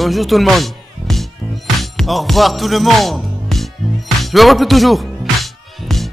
Bonjour tout le monde. Au revoir tout le monde. Je me rappelle toujours.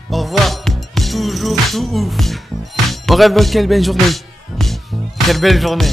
Au revoir. Toujours tout ouf. On rêve quelle belle journée. Quelle belle journée.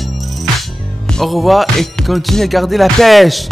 Au revoir et continuez à garder la pêche.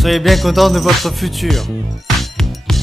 Soyez bien contents de votre futur.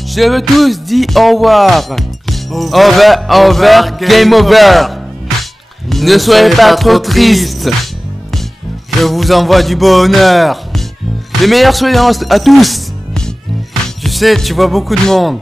Je veux tous dire au revoir. Over, over, game over. Ne soyez pas trop tristes. Je vous envoie du bonheur. Les meilleurs soignants à tous. Tu sais, tu vois beaucoup de monde.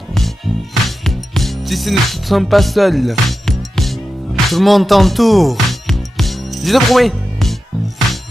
Si ce ne sommes pas seuls. Tout le monde t'entoure. Je te promets.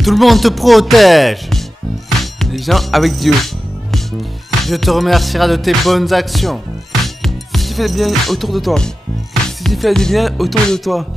Tout le monde te protège. Les gens avec Dieu. Je te remercierai de tes bonnes actions. Si tu fais bien autour de toi. Si tu fais du bien autour de toi.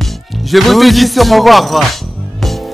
Je Je vous dis dis au revoir.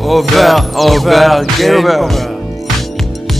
Over, over, game over.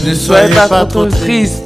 Ne soyez pas trop tristes.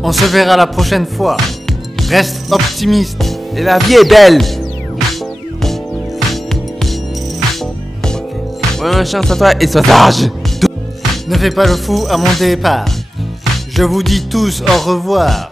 On se verra la prochaine fois. Reste optimiste. Et la vie est belle. Bonne chance à toi et sois sage. Ne fais pas le fou à mon départ. Je vous dis tous au revoir.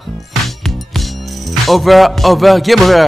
Over, over, game over.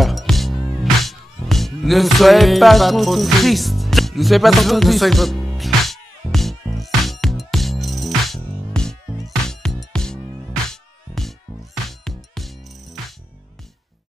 Ne soyez pas trop tristes. Ne soyez pas trop Ne tristes. soyez pas-